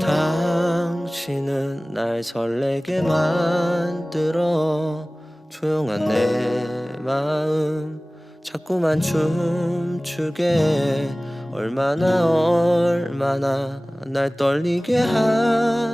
당신은 날 설레게 만들어 조용한 내 마음 자꾸만 춤추게 얼마나 얼마나 날 떨리게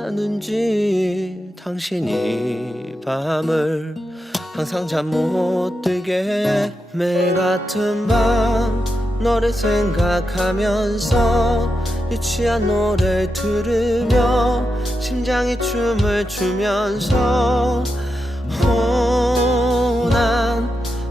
하는지 당신이 밤을 항상 잠 못 들게 해. 매일 같은 밤 너를 생각하면서 유치한 노래를 들으며 심장이 춤을 추면서 호난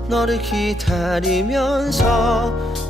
너를 기다리면서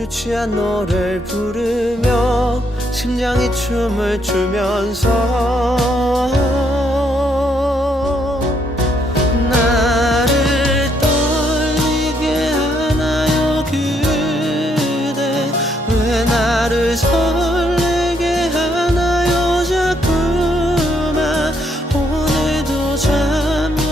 유치한 노래를 부르며 심장이 춤을 추면서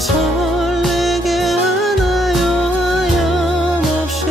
설레게 하나요? 하염없이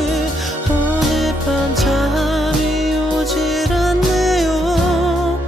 오늘 밤 잠이 오질 않네요.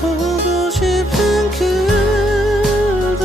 보고 싶은 그대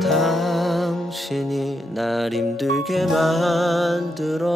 당신이 날 힘들게 만들어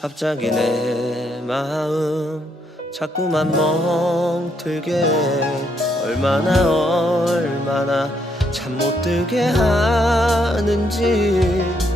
갑자기 내 마음 자꾸만 멍들게. 얼마나 얼마나 잠 못 들게 하는지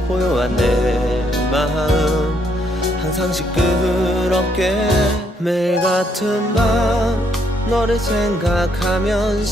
고요한 내 마음. 항상 시끄럽게 매일 같은 밤 너를 생각하면서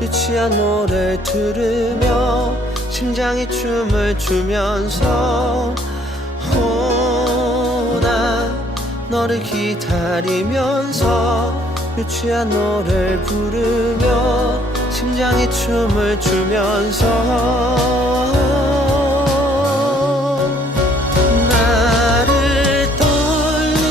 유치한 노래를 들으며 심장이 춤을 추면서 호나 너를 기다리면서 유치한 노래를 부르며 심장이 춤을 추면서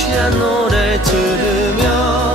유치한 노래를 들으며